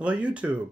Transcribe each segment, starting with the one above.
Hello YouTube!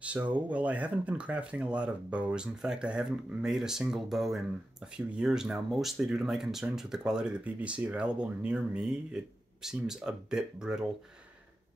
So, well I haven't been crafting a lot of bows. In fact, I haven't made a single bow in a few years now, mostly due to my concerns with the quality of the PVC available near me. It seems a bit brittle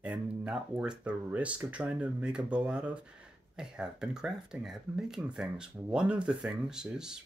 and not worth the risk of trying to make a bow out of. I have been crafting, I have been making things. One of the things is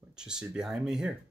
what you see behind me here.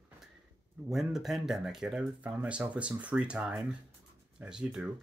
When the pandemic hit, I found myself with some free time, as you do,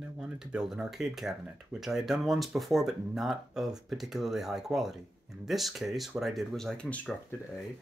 and I wanted to build an arcade cabinet, which I had done once before, but not of particularly high quality. In this case, what I did was I constructed a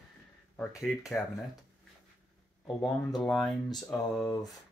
arcade cabinet along the lines of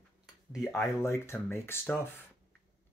the I Like to Make Stuff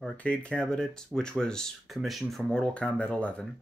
arcade cabinet, which was commissioned for Mortal Kombat 11.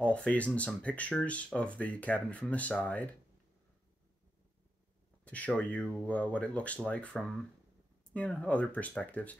I'll phase in some pictures of the cabinet from the side to show you uh, what it looks like from you know other perspectives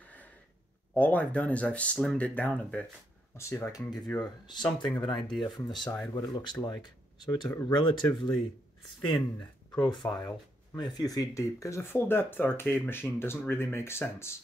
all I've done is I've slimmed it down a bit. I'll see if I can give you a, something of an idea from the side what it looks like. So it's a relatively thin profile, only a few feet deep, because a full depth arcade machine doesn't really make sense.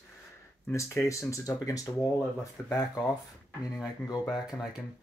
In this case, since it's up against a wall, I've left the back off, meaning I can go back and I can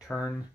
turn.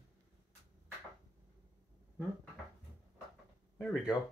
Hmm. There we go.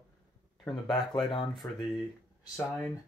Turn the backlight on for the sign,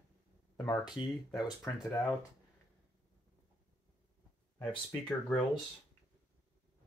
the marquee that was printed out. I have speaker grills,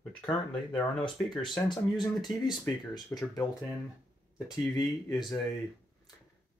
which currently there are no speakers since I'm using the TV speakers, which are built in. The TV is a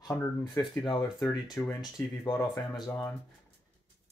$150 32 inch TV bought off Amazon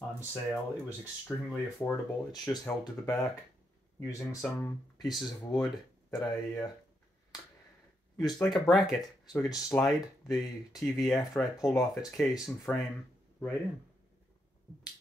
on sale. It was extremely affordable. It's just held to the back using some pieces of wood that I uh, used like a bracket so I could slide the TV after I pulled off its case and frame right in.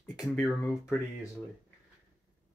It can be removed pretty easily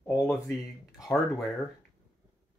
all of the hardware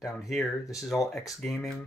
down here. This is all X Gaming.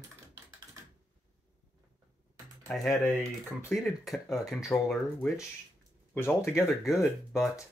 I had a completed uh, controller, which was altogether good, but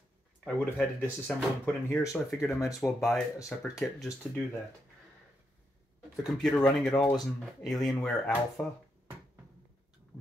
I would have had to disassemble and put in here, so I figured I might as well buy a separate kit just to do that. The computer running it all is an Alienware Alpha.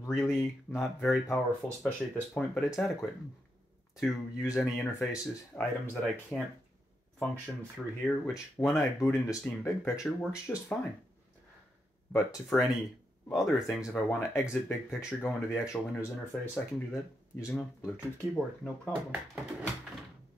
Really not very powerful, especially at this point, but it's adequate to use any interfaces, items that I can't function through here, which when I boot into Steam Big Picture works just fine. But for any other things, if I want to exit Big Picture, go into the actual Windows interface, I can do that using a Bluetooth keyboard, no problem.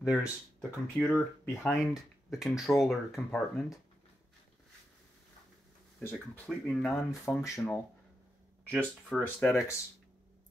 There's the computer behind the controller compartment. There's a completely non-functional, just for aesthetics,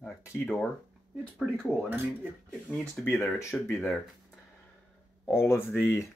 uh, key door. It's pretty cool, and I mean, it, it needs to be there. It should be there. All of the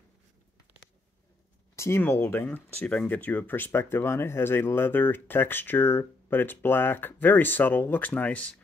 T-molding, see if I can get you a perspective on it, has a leather texture, but it's black, very subtle, looks nice.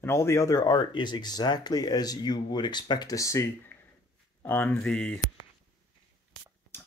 And all the other art is exactly as you would expect to see on the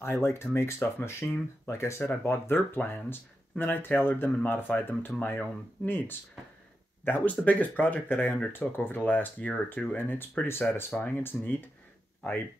I Like to Make Stuff machine. Like I said, I bought their plans, and then I tailored them and modified them to my own needs. That was the biggest project that I undertook over the last year or two, and it's pretty satisfying. It's neat. I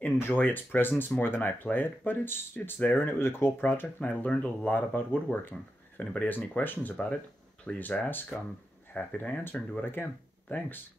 enjoy its presence more than I play it, but it's it's there and it was a cool project and I learned a lot about woodworking. If anybody has any questions about it, please ask. I'm happy to answer and do what I can. Thanks.